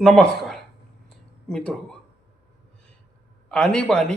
नमस्कार मित्र हो. आणीबाणी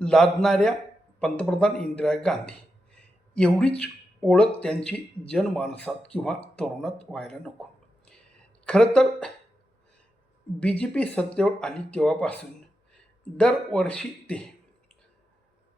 लादणाऱ्या पंतप्रधान इंदिरा गांधी एवढीच ओळख त्यांची जनमानसात किंवा तरुणात व्हायला नको. खरं तर बी जे पी सत्तेवर आली तेव्हापासून दरवर्षी ते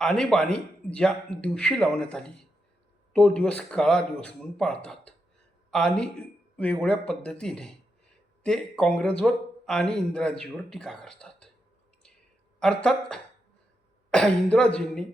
आणीबाणी ज्या दिवशी लावण्यात आली तो दिवस काळा दिवस म्हणून पाळतात आणि वेगवेगळ्या पद्धतीने ते काँग्रेसवर आणि इंदिराजीवर टीका करतात. अर्थात इंदिराजींनी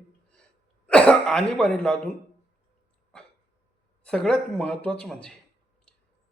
आणीबाणी लादून सगळ्यात महत्त्वाचं म्हणजे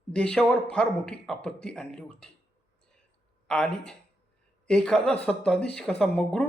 देशावर फार मोठी आपत्ती आणली होती. आणि एखादा सत्ताधीश कसा मगरूर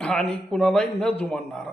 आणि कुणालाही न जुमानणारा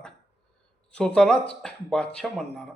स्वतःलाच बादशाह म्हणणारा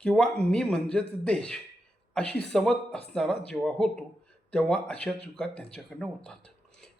किंवा मी म्हणजेच देश अशी समज असणारा जेव्हा होतो तेव्हा अशा चुका त्यांच्याकडनं होतात.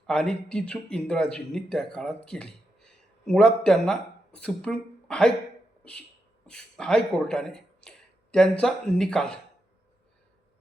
आणि ती चूक इंदिराजींनी त्या काळात केली. मुळात त्यांना सुप्रीम हाय हायकोर्टाने त्यांचा निकाल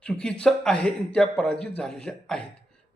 चुकीचा आहे त्या पराजित झालेल्या आहेत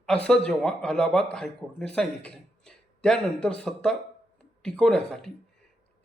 असं जेव्हा अलाहाबाद हायकोर्टने सांगितले. त्यानंतर सत्ता टिकवण्यासाठी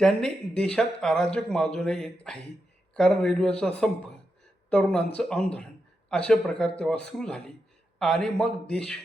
त्यांनी देशात अराजक माजवण्यात येत आहे कारण रेल्वेचा संप तरुणांचं आंदोलन अशा प्रकार तेव्हा सुरू झाली आणि मग देश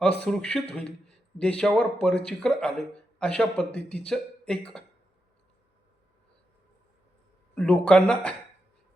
असुरक्षित होईल देशावर परचिकर आलं अशा पद्धतीचं एक लोकांना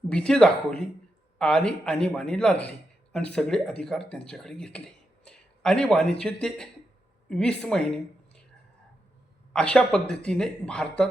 भीती दाखवली आणि आणीबाणी लादली आणि सगळे अधिकार त्यांच्याकडे घेतले. आणीबाणीचे ते वीस महिने अशा पद्धतीने भारतात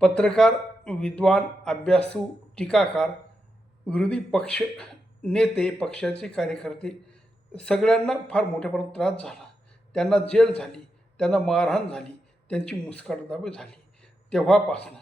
पत्रकार विद्वान अभ्यासू टीकाकार विरोधी पक्ष नेते पक्षाचे कार्यकर्ते सगळ्यांना फार मोठ्या प्रमाणात त्रास झाला. त्यांना जेल झाली त्यांना मारहाण झाली त्यांची मुस्काटदाबी झाली. तेव्हापासून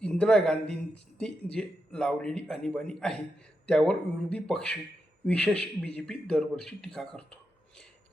इंदिरा गांधींनी जे लावलेली आणीबाणी आहे त्यावर विरोधी पक्ष विशेष बी जे पी दरवर्षी टीका करतो.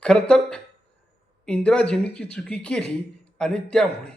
खरं तर इंदिराजींनी चुकी केली आणि त्यामुळे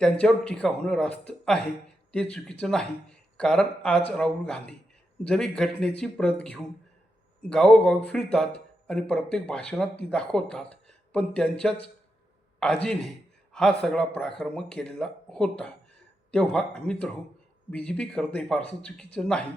त्यांच्यावर टीका होणं रास्त आहे ते चुकीचं नाही. कारण आज राहुल गांधी जरी घटनेची प्रत घेऊन गावोगावी फिरतात आणि प्रत्येक भाषणात ती दाखवतात पण त्यांच्याच आजीने हा सगळा पराक्रम केलेला होता. तेव्हा मित्र हो बी जे पी करतं हे फारसं चुकीचं नाही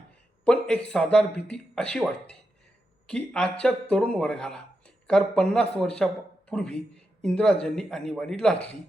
पण एक साधारण भीती अशी वाटते की आजच्या तरुण वर्गाला कारण पन्नास वर्षापूर्वी इंदिराजींनी आणीबाणी लादली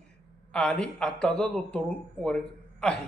आणि आत्ताचा जो तरुण वर्ग आहे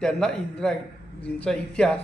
त्यांना जिंचा इतिहास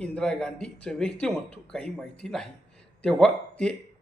इंदिरा गांधीचं व्यक्तिमत्व काही माहिती नाही. तेव्हा ते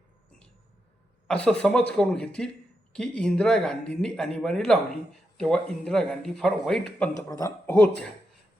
असं समज करून घेतील की इंदिरा गांधींनी आणीबाणी लावली तेव्हा इंदिरा गांधी फार वाईट पंतप्रधान होत्या.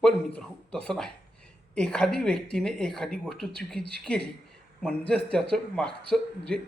पण मित्र हो तसं नाही. एखादी व्यक्तीने एखादी गोष्ट चुकीची केली म्हणजेच त्याचं मागचं जे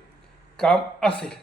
काम असेल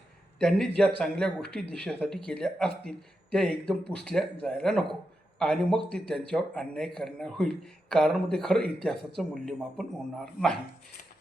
त्यांनी ज्या चांगल्या गोष्टी देशासाठी केल्या असतील त्या एकदम पुसल्या जायला नको. आणि मग ते त्यांच्यावर अन्याय करणार होईल. कारण मग ते खरं इतिहासाचं मूल्यमापन होणार नाही.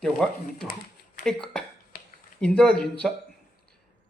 तेव्हा मित्र एक इंदिराजींचा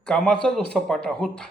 कामाचा जो सपाटा होता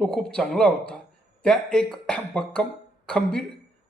तो खूप चांगला होता. त्या एक भक्कम खंबीर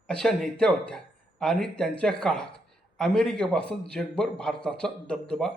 अशा नेत्या होत्या आणि त्यांच्या काळात अमेरिकेपासून जगभर भारताचा दबदबा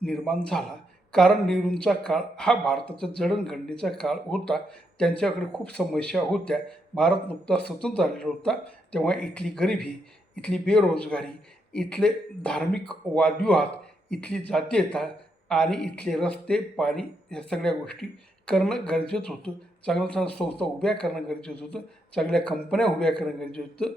निर्माण झाला. कारण नेहरूंचा काळ हा भारताच्या जडणघडणीचा काळ होता. त्यांच्याकडे खूप समस्या होत्या. भारत नुकताच स्वतंत्र झालेला होता. तेव्हा इथली गरिबी इथली बेरोजगारी इथले धार्मिक वादविवाद इथली जातीयता आणि इथले रस्ते पाणी या सगळ्या गोष्टी करणं गरजेचं होतं. चांगल्या चांगल्या संस्था उभ्या करणं गरजेचं होतं. चांगल्या कंपन्या उभ्या करणं गरजेचं होतं.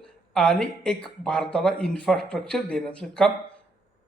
आणि एक भारताला इन्फ्रास्ट्रक्चर देण्याचं काम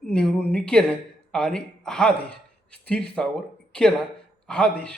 नेहरूंनी केलं आणि हा देश स्थिर स्थावर केला हा देश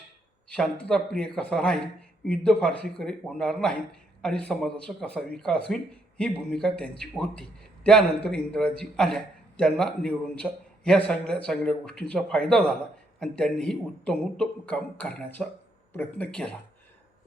शांतताप्रिय कसा राहील युद्ध फारसीकडे होणार नाहीत आणि समाजाचा कसा विकास होईल ही भूमिका त्यांची होती. त्यानंतर इंदिराजी आल्या. त्यांना नेहरूंचा ह्या चांगल्या चांगल्या गोष्टींचा फायदा झाला आणि त्यांनीही उत्तम उत्तम काम करण्याचा प्रयत्न केला.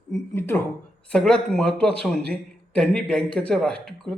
मित्र हो सगळ्यात महत्त्वाचं म्हणजे त्यांनी बँकेचं राष्ट्रीकृत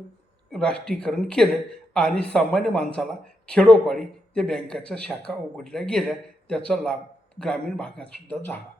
राष्ट्रीकरण केलं आणि सामान्य माणसाला खेडोपाडी ते बँकेच्या शाखा उघडल्या गेल्या. त्याचा लाभ ग्रामीण भागातसुद्धा झाला.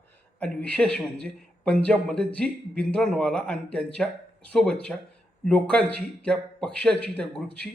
आणि विशेष म्हणजे पंजाबमध्ये जी बिंद्रनवाला आणि त्यांच्या सोबतच्या लोकांची त्या पक्षाची त्या ग्रुपची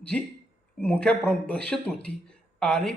जी मोठ्या प्रमाणात दहशत होती आणि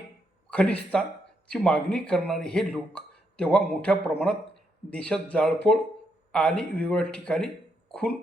खलिस्तानची मागणी करणारे हे लोक तेव्हा मोठ्या प्रमाणात देशात जाळपोळ आणि वेगवेगळ्या ठिकाणी खून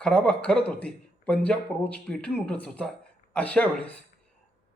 खराबा करत होते. पंजाब रोज पेटून उठत होता. अशा वेळेस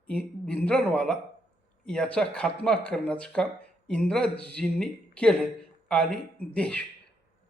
इ भिंद्रनवाला याचा खात्मा करण्याचं काम इंद्राजींनी केलं आणि देश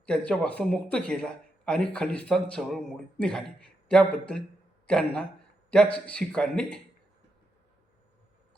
त्यांच्यापासून मुक्त केला आणि खलिस्तान चळवळ मोडीत निघाली. त्याबद्दल त्यांना त्याच शिखांनी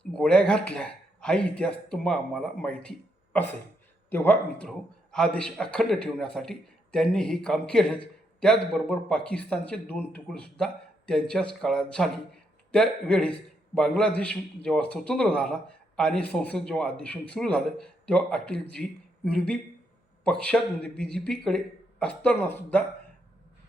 गोळ्या घातल्या. हा इतिहास तुम्हा आम्हाला माहिती असेल. तेव्हा मित्र हो, हा देश अखंड ठेवण्यासाठी त्यांनी हे काम केलंच. त्याचबरोबर पाकिस्तानचे दोन तुकडेसुद्धा त्यांच्याच काळात झाली. त्यावेळेस बांगलादेश जेव्हा स्वतंत्र झाला आणि संसद जेव्हा अधिवेशन सुरू झालं तेव्हा अटलजी विरोधी पक्षात म्हणजे बी जे पीकडे असतानासुद्धा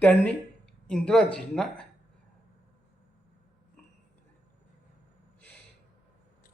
त्यांनी इंदिराजींना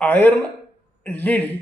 आयर्न लेडी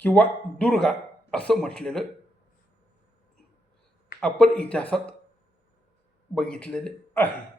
किंवा दुर्गा असं म्हटलेलं आपण इतिहासात बघितलेले आहे.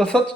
तसंच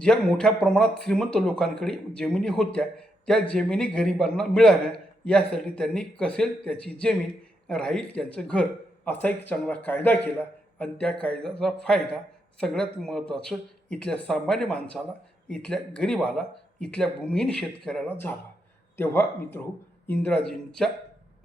ज्या मोठ्या प्रमाणात श्रीमंत लोकांकडे जमिनी होत्या त्या जमिनी गरिबांना मिळाव्या यासाठी त्यांनी कसेल त्याची जमीन राहील त्यांचं घर असा एक चांगला कायदा केला. आणि त्या कायद्याचा फायदा सगळ्यात महत्त्वाचं इथल्या सामान्य माणसाला इथल्या गरिबाला इथल्या भूमिहीन शेतकऱ्याला झाला. तेव्हा मित्र हो, इंदिराजींच्या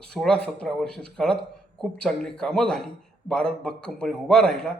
सोळा सतरा वर्ष काळात खूप चांगली कामं झाली. भारत भक्कमपणे उभा राहिला.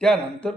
त्यानंतर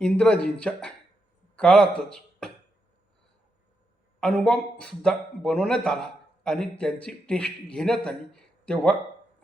इंद्रजींच्या काळातच अणुबॉम्बसुद्धा बनवण्यात आला आणि त्यांची टेस्ट घेण्यात आली. तेव्हा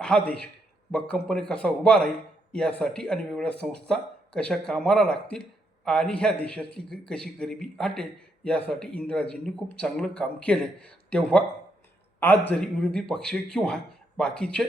हा देश भक्कमपणे कसा उभा राहील यासाठी आणि वेगवेगळ्या संस्था कशा कामाला लागतील आणि ह्या देशातली ग- कशी गरिबी हटेल यासाठी इंदिराजींनी खूप चांगलं काम केलं तेव्हा आज जरी विरोधी पक्ष किंवा बाकीचे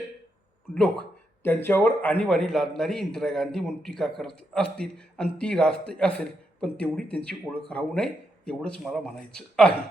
लोक त्यांच्यावर आणीबाणी लादणारी इंदिरा गांधी म्हणून टीका करत असतील आणि ती रास्त असेल पण तेवढी त्यांची ओळख राहू नये एवढंच मला म्हणायचं आहे.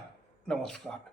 नमस्कार.